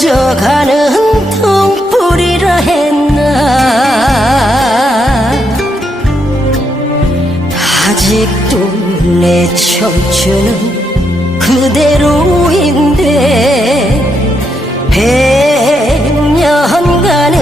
꺼져가는 통풀이라 했나. 아직도 내 청춘은 그대로인데 백년간의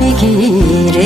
이 길에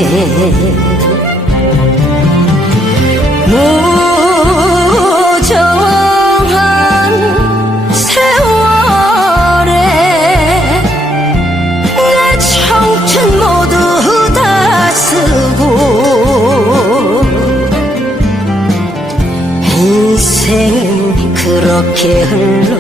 그렇게 흘러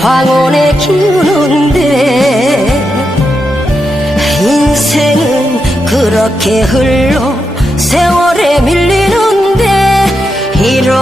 황혼에 기우는데 인생은 그렇게 흘러 세월에 밀리는데 잃어버린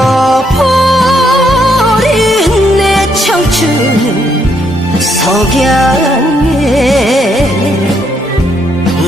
내 청춘은 석양에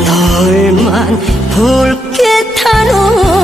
널만 붉게 타누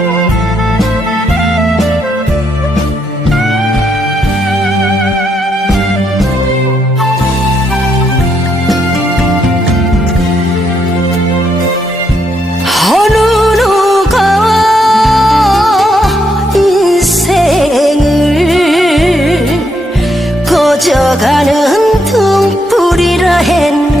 꺼져가는 등불이라 했나.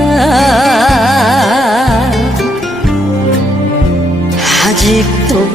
아직도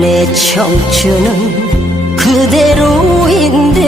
내 청춘은 그대로인데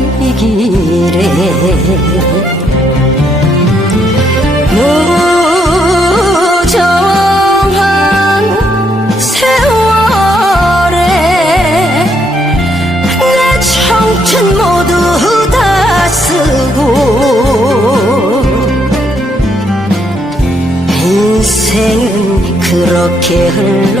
그렇게 흘러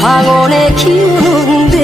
황혼에 기우는데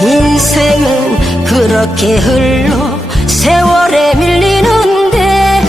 인생은 그렇게 흘러 세월에 밀리는데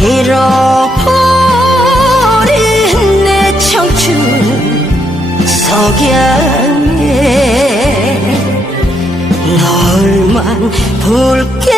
잃어버린 내 청춘 석양에 널만 붉게